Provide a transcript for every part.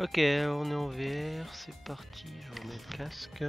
Ok, on est en VR, c'est parti, je remets le casque.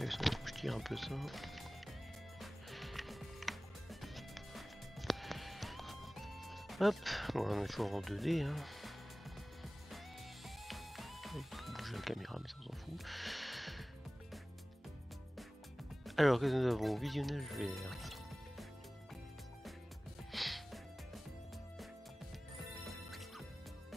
Je tire un peu ça. Hop, on est toujours en 2D. Hein. bouger la caméra, mais ça s'en fout. Alors, que nous avons? Visionnage VR.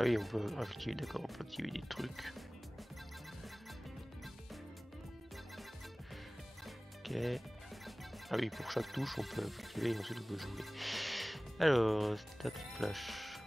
Ah oui, on peut activer, d'accord, on peut activer des trucs. Ok. Ah oui, pour chaque touche, on peut activer et ensuite on peut jouer. Alors, stat flash.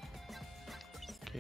Ok.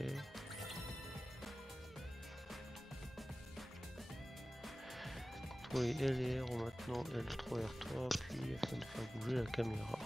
Contrôler L et R maintenant L3, R3, puis afin de faire bouger la caméra.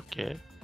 Ok.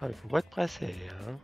Ah, il faut être pressé, hein.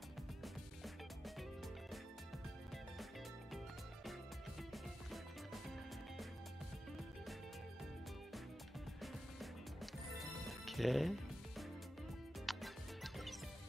Ok.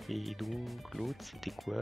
Et donc, l'autre, c'était quoi?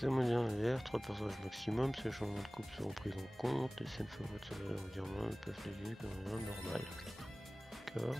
C'est moyen VR, 3 personnages maximum, ces changements de coupe seront pris en compte, les scènes favorites sur l'environnement peuvent les comme un normal. D'accord.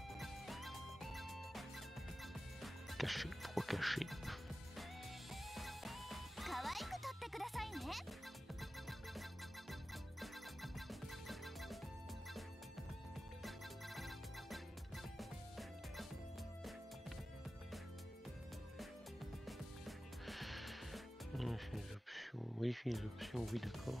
Oui, les options, oui, d'accord.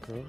D'accord.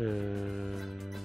Euh...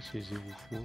c'est zéro fois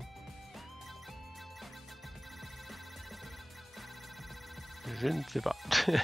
Je ne sais pas.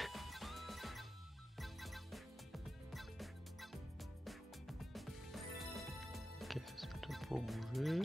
pour bouger.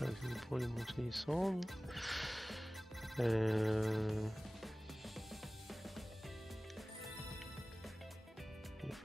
Ah, c'est pour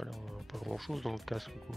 Euh... pas grand chose dans le casque quoi.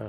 Ah.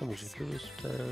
Oh mais j'ai que le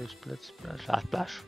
splat, splash. Ah splash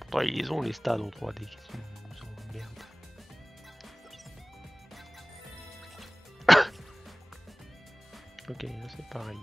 Pourtant ils ont les stades en 3D Ok, c'est pareil.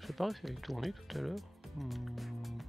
Je sais pas si elle tourné tout à l'heure. Hmm.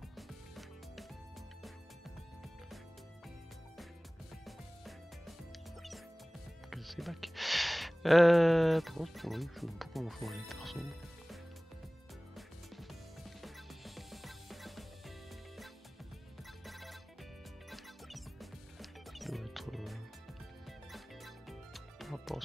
C'est back. Euh, pourquoi, on change les persos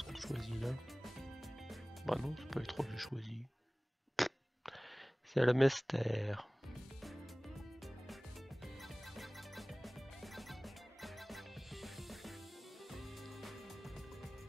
qu'on choisit là. Bah non, c'est pas les trois que j'ai choisi. C'est le mystère.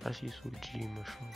Ah si, Switchy, machin.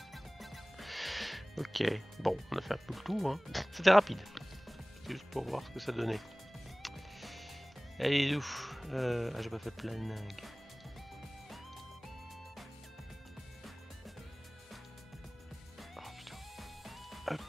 Ok, bon, on a fait un peu le tour. Hein. C'était rapide. Juste pour voir ce que ça donnait. Allez, ouf. Euh, ah, j'ai pas fait plein Oh Hop.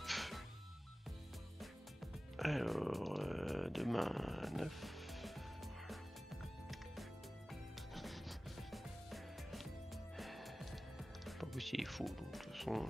Alors, euh, demain, 9. Pas possible, il faut. Donc, de toute façon.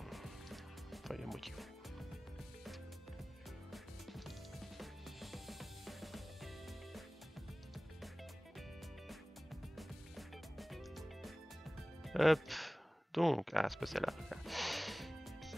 Enfin, il y a moitié fou. Hop. Donc, ah, c'est pas celle-là.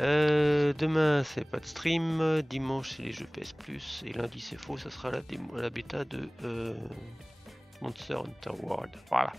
Euh, demain, c'est pas de stream. Dimanche, c'est les jeux PS Plus. Et lundi, c'est faux. Ça sera la, bêta de euh, Monster Hunter World. Voilà.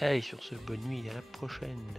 Hey, sur ce, bonne nuit et à la prochaine.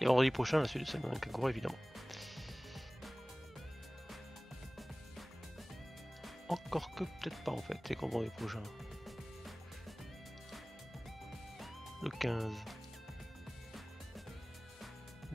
Et vendredi prochain, la suite de Simon Kagura, évidemment. Encore que peut-être pas en fait, c'est quand vendredi prochain. Le 15.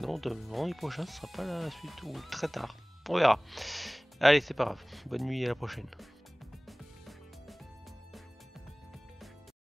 De vendredi prochain, ce sera pas la suite ou très tard. On verra. Allez, c'est pas grave. Bonne nuit à la prochaine.